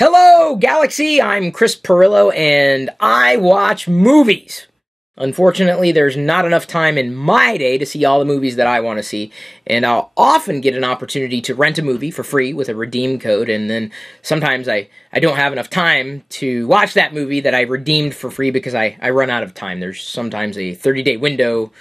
Hello, Galaxy. I'm Chris Pirillo, and I watch movies. Unfortunately, there's not enough time in my day to see all the movies that I want to see, and I'll often get an opportunity to rent a movie for free with a redeem code, and then sometimes I, I don't have enough time to watch that movie that I redeemed for free because I, I run out of time. There's sometimes a 30 day window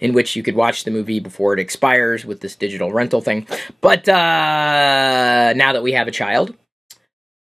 in which you could watch the movie before it expires with this digital rental thing. But uh, now that we have a child,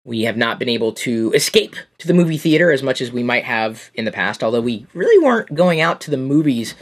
we have not been able to escape to the movie theater as much as we might have in the past, although we really weren't going out to the movies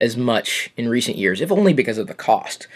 as much in recent years, if only because of the cost.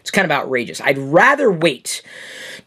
It's kind of outrageous. I'd rather wait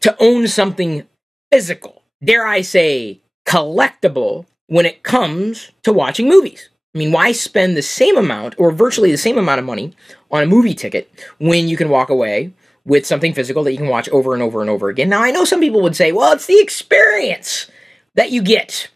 to own something physical, dare I say, collectible, when it comes to watching movies. I mean, why spend the same amount or virtually the same amount of money on a movie ticket when you can walk away with something physical that you can watch over and over and over again. Now, I know some people would say, well, it's the experience that you get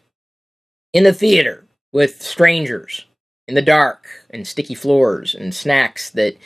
in the theater with strangers in the dark and sticky floors and snacks that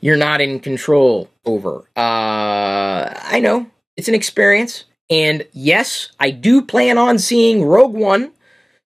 you're not in control over. Uh, I know it's an experience. And yes, I do plan on seeing Rogue One.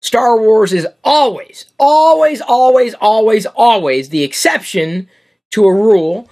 Star Wars is always, always, always, always, always the exception to a rule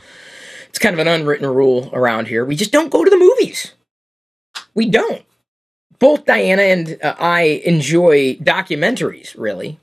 it's kind of an unwritten rule around here. We just don't go to the movies. We don't. Both Diana and uh, I enjoy documentaries, really.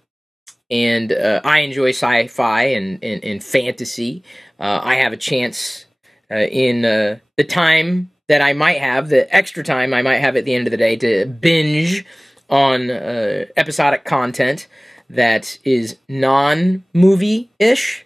And uh, I enjoy sci fi and, and, and, fantasy. Uh, I have a chance uh, in uh, the time that I might have, the extra time I might have at the end of the day, to binge on uh, episodic content that is non movie ish.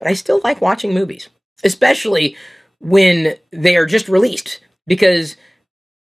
But I still like watching movies especially when they are just released because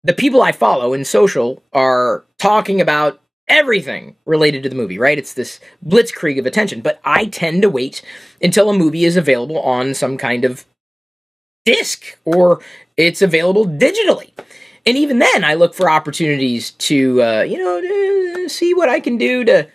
the people I follow in social are talking about everything related to the movie, right? It's this blitzkrieg of attention. But I tend to wait until a movie is available on some kind of disc or it's available digitally. And even then, I look for opportunities to, uh, you know, see what I can do to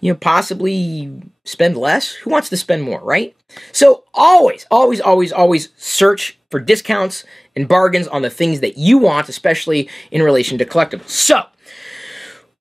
you know, possibly spend less. Who wants to spend more, right? So always, always, always, always search for discounts and bargains on the things that you want, especially in relation to collectibles. So,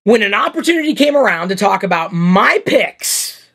when an opportunity came around to talk about my picks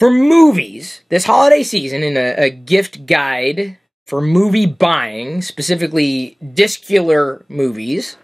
for movies this holiday season in a, a gift guide for movie buying, specifically discular movies,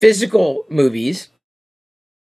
physical movies,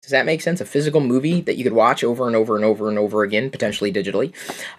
does that make sense? A physical movie that you could watch over and over and over and over again, potentially digitally.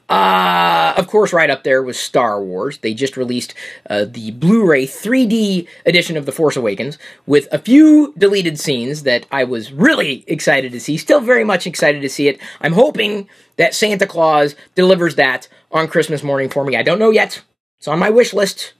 Uh, of course, right up there was Star Wars. They just released uh, the Blu ray 3D edition of The Force Awakens with a few deleted scenes that I was really excited to see. Still very much excited to see it. I'm hoping that Santa Claus delivers that on Christmas morning for me. I don't know yet. It's on my wish list.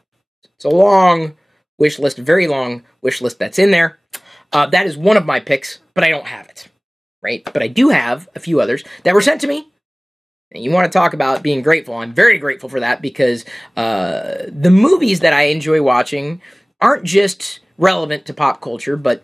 It's a long wish list, very long wish list that's in there. Uh, that is one of my picks, but I don't have it, right? But I do have a few others that were sent to me. And you want to talk about being grateful? I'm very grateful for that because uh, the movies that I enjoy watching aren't just relevant to pop culture, but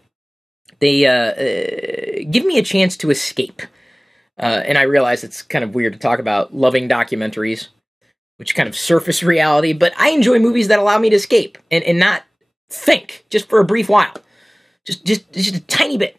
they uh, uh give me a chance to escape. Uh, and I realize it's kind of weird to talk about loving documentaries, which kind of surface reality, but I enjoy movies that allow me to escape and, and not think just for a brief while just just just a tiny bit.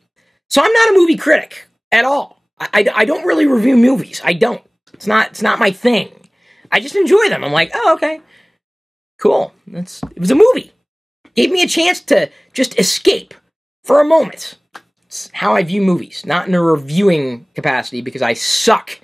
So I'm not a movie critic at all. I, I, I, don't really review movies. I don't. It's not it's not my thing. I just enjoy them. I'm like, oh okay, cool. That's it was a movie. Gave me a chance to just escape for a moment. It's how I view movies, not in a reviewing capacity because I suck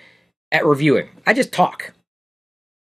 at reviewing. I just talk.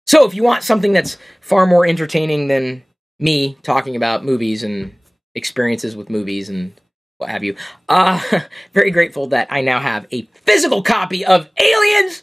So if you want something that's far more entertaining than me talking about movies and experiences with movies and what have you. Uh, very grateful that I now have a physical copy of Aliens.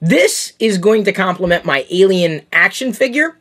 This is going to complement my Alien action figure.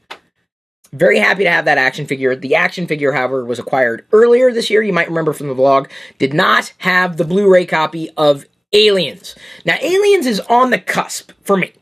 Very happy to have that action figure. The action figure, however, was acquired earlier this year. You might remember from the vlog. Did not have the Blu ray copy of Aliens. Now, Aliens is on the cusp for me.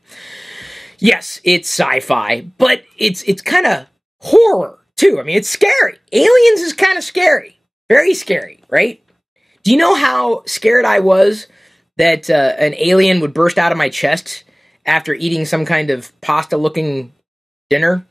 Yes, it's sci fi, but it's, it's kind of horror too. I mean, it's scary. Aliens is kind of scary. Very scary, right? Do you know how scared I was that uh, an alien would burst out of my chest after eating some kind of pasta looking dinner?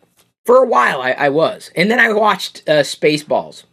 For a while, I, I was. And then I watched uh, Spaceballs.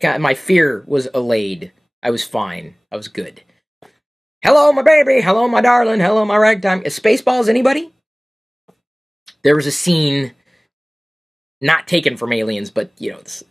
Got, my fear was allayed. I was fine. I was good. Hello, my baby. Hello, my darling. Hello, my ragtime. Spaceballs, anybody? There was a scene not taken from Aliens, but, you know, it's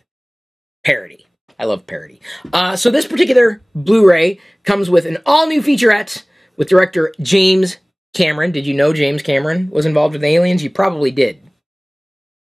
parody. I love parody. Uh, so this particular Blu-ray comes with an all-new featurette with director James Cameron. Did you know James Cameron was involved with Aliens? You probably did.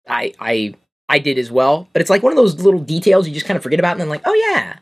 I I I did as well. But it's like one of those little details you just kind of forget about and then like, oh yeah,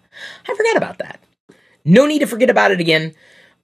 I forgot about that. No need to forget about it again.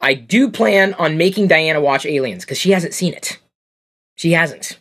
I do plan on making Diana watch Aliens because she hasn't seen it. She hasn't.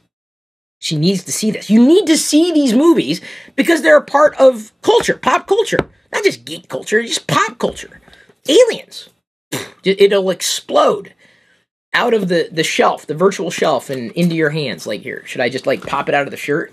She needs to see this. You need to see these movies because they're a part of culture, pop culture. Not just geek culture, just pop culture. Aliens. It'll explode out of the, the shelf, the virtual shelf, and into your hands. Like here, should I just like pop it out of the shirt?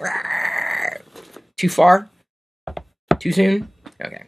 Too far? Too soon? Okay.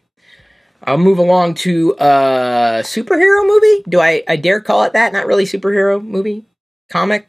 I'll move along to a superhero movie. Do I, I dare call it that? Not really superhero movie. Comic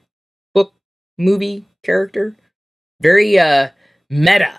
book movie character. Very uh meta.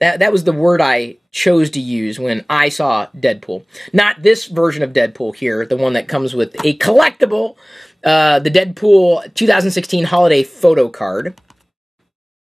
That that was the word I chose to use when I saw Deadpool. Not this version of Deadpool here, the one that comes with a collectible, uh, the Deadpool 2016 holiday photo card.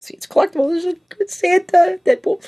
See, it's collectible. There's a good Santa Deadpool.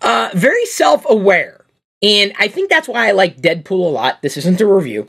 Uh, very self-aware, and I think that's why I like Deadpool a lot. This isn't a review,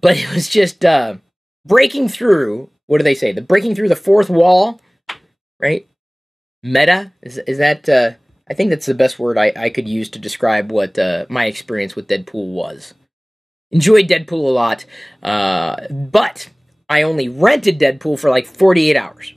but it was just uh, breaking through. What do they say? The breaking through the fourth wall, right? Meta is is that? Uh, I think that's the best word I, I could use to describe what uh, my experience with Deadpool was. Enjoyed Deadpool a lot, uh, but I only rented Deadpool for like 48 hours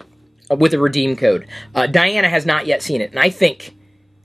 uh, with a redeem code. Uh, Diana has not yet seen it, and I think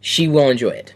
she will enjoy it.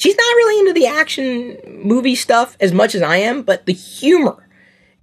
She's not really into the action movie stuff as much as I am, but the humor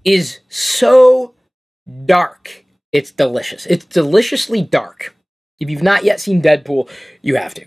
is so dark. It's delicious. It's deliciously dark. If you've not yet seen Deadpool, you have to.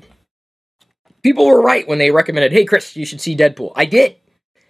People were right when they recommended, hey, Chris, you should see Deadpool. I did.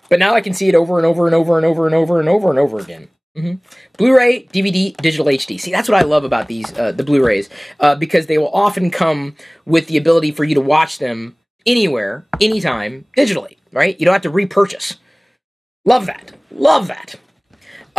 But now I can see it over and over and over and over and over and over and over again. Mm-hmm. Blu-ray, DVD, digital HD. See, that's what I love about these, uh, the Blu-rays, uh, because they will often come with the ability for you to watch them anywhere, anytime, digitally. Right? You don't have to repurchase. Love that. Love that.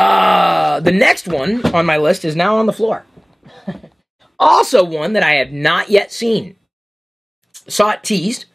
Uh, the next one on my list is now on the floor. also, one that I have not yet seen. Saw it teased.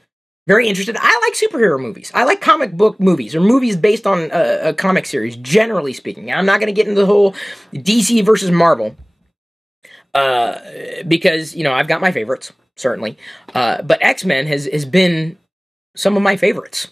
Very interested. I like superhero movies. I like comic book movies or movies based on a, a comic series, generally speaking. I'm not going to get into the whole DC versus Marvel uh, because, you know, I've got my favorites, certainly. Uh, but X Men has, has been some of my favorites.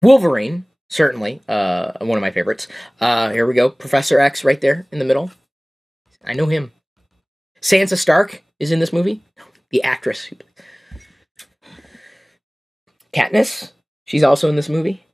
Wolverine, certainly, uh, one of my favorites. Uh, here we go. Professor X right there in the middle. I know him. Sansa Stark is in this movie. The actress Katniss, she's also in this movie.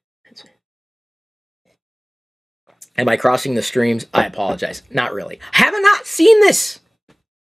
Am I crossing the streams? I apologize. Not really. Have not seen this?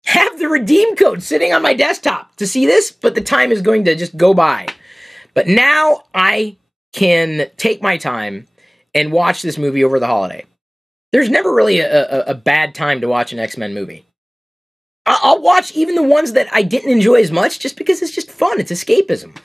Have the redeem code sitting on my desktop to see this, but the time is going to just go by. But now I can take my time and watch this movie over the holiday. There's never really a, a, a bad time to watch an X Men movie. I'll watch even the ones that I didn't enjoy as much just because it's just fun. It's escapism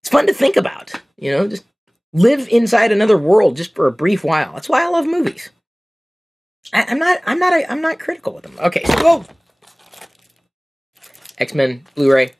it's fun to think about. You know, just live inside another world just for a brief while. That's why I love movies. I, am not. I'm not. I'm not critical with them. Okay, so go. X Men Blu-ray,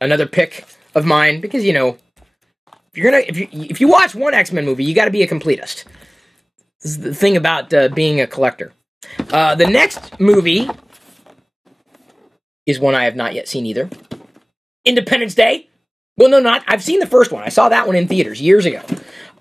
another pick of mine because you know you're gonna if you if you watch one X Men movie, you got to be a completist. This is the thing about uh, being a collector. Uh, the next movie is one I have not yet seen either. Independence Day. Well, no, not. I've seen the first one. I saw that one in theaters years ago.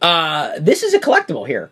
Uh, this is a collectible here.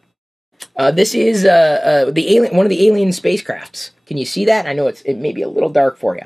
Uh, this is uh, uh, the alien, one of the alien spacecrafts. Can you see that? I know it's it may be a little dark for you,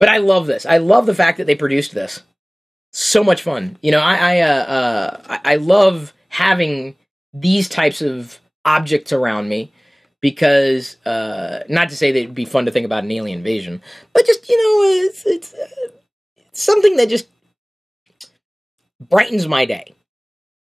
but I love this. I love the fact that they produced this. So much fun. You know, I I, uh, uh, I love having these types of objects around me because uh, not to say that it'd be fun to think about an alien invasion, but just you know, it's it's, uh, something that just brightens my day.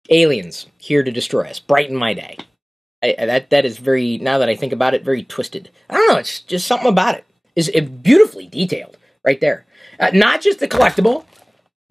Aliens here to destroy us. Brighten my day. I, that that is very now that I think about it, very twisted. I don't know. It's just something about it is beautifully detailed right there. Uh, not just the collectible,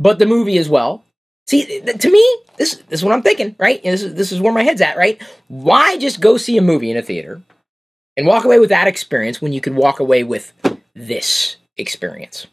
but the movie as well. See, to me, this, this is what I'm thinking, right? This is, this is where my head's at, right? Why just go see a movie in a theater and walk away with that experience when you could walk away with this experience?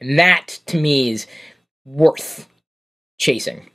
And that, to me, is worth chasing,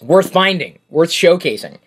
worth finding, worth showcasing.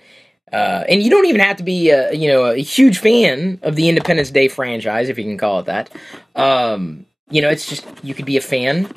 Uh, and you don't even have to be, a, you know, a huge fan of the Independence Day franchise, if you can call it that. Um, you know, it's just you could be a fan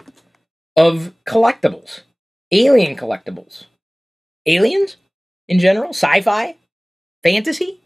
of collectibles, alien collectibles, aliens? In general, sci-fi, fantasy.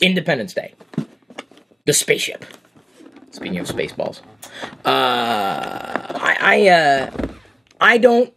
Independence Day, the spaceship. Speaking of spaceballs, uh, I I, uh, I don't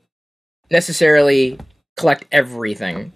necessarily collect everything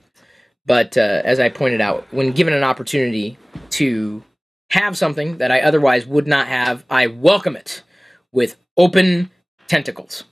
but uh, as I pointed out, when given an opportunity to have something that I otherwise would not have, I welcome it with open tentacles.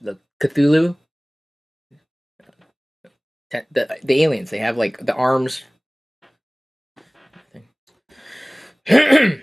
The Cthulhu, the, the aliens, they have like the arms.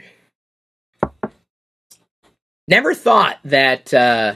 Never thought that. Uh,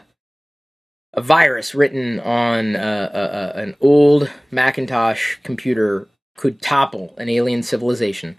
a virus written on uh, uh, uh, an old Macintosh computer could topple an alien civilization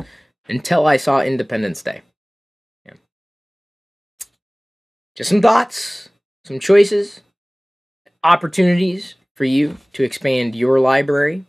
until I saw Independence Day. Just some thoughts, some choices, opportunities for you to expand your library.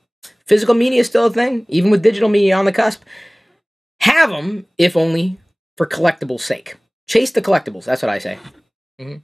Physical media is still a thing, even with digital media on the cusp. Have them, if only for collectibles' sake. Chase the collectibles. That's what I say. Mm-hmm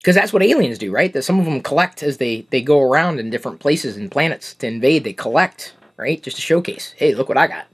because that's what aliens do, right? That some of them collect as they they go around in different places and planets to invade. They collect, right, just to showcase. Hey, look what I got!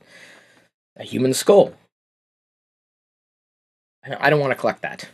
A human skull. I don't want to collect that.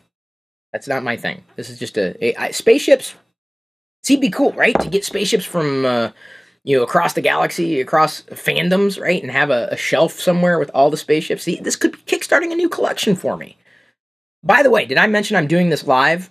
That's not my thing. This is just a, a I, spaceships. See, be cool, right? To get spaceships from uh, you know across the galaxy, across fandoms, right, and have a, a shelf somewhere with all the spaceships. See, this could be kickstarting a new collection for me. By the way, did I mention I'm doing this live?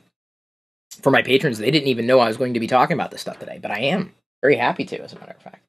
for my patrons, they didn't even know I was going to be talking about this stuff today, but I am very happy to, as a matter of fact.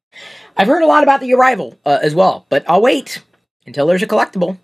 I've heard a lot about the arrival uh, as well, but I'll wait until there's a collectible.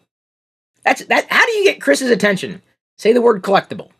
That's that. How do you get Chris's attention? Say the word collectible,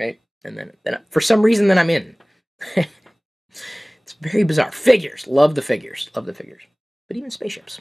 right? And then, then for some reason, then I'm in. it's very bizarre. Figures, love the figures, love the figures, but even spaceships.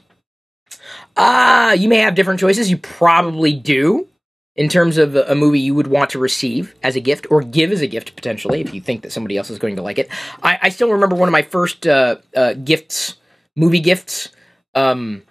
Ah, uh, you may have different choices. You probably do in terms of a movie you would want to receive as a gift or give as a gift potentially if you think that somebody else is going to like it. I, I still remember one of my first uh, uh, gifts, movie gifts. Um,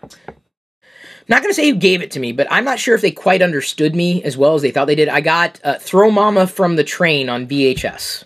not going to say who gave it to me, but I'm not sure if they quite understood me as well as they thought they did. I got uh, Throw Mama from the Train on VHS.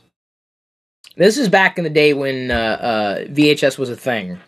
This is back in the day when uh, uh, VHS was a thing.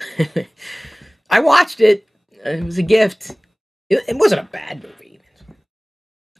I watched it. It was a gift. It, it wasn't a bad movie.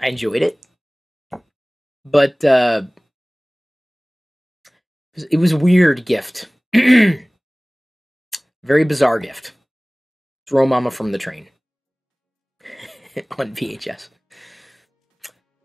I enjoyed it, but uh, it was a weird gift, very bizarre gift. Throw Mama from the Train on VHS.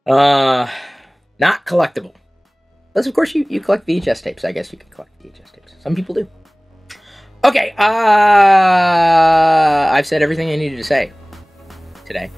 Uh, not collectible. Unless, of course, you, you collect VHS tapes. I guess you can collect VHS tapes. Some people do. Okay, uh, I've said everything I needed to say today.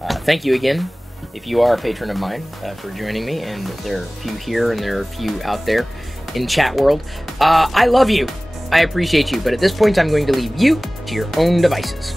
Uh, thank you again if you are a patron of mine uh, for joining me, and there are a few here and there are a few out there in chat world. Uh, I love you. I appreciate you, but at this point, I'm going to leave you to your own devices.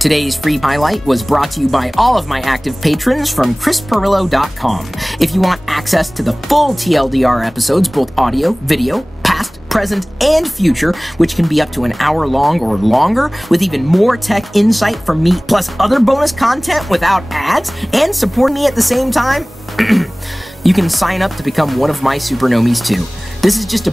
Today's free highlight was brought to you by all of my active patrons from chrispirillo.com. If you want access to the full TLDR episodes, both audio, video, past, present, and future, which can be up to an hour long or longer, with even more tech insight from me, plus other bonus content without ads, and support me at the same time, you can sign up to become one of my supergnomies too. This is just a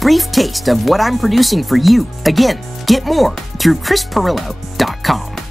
brief taste of what I'm producing for you. Again, get more through chrispirillo.com.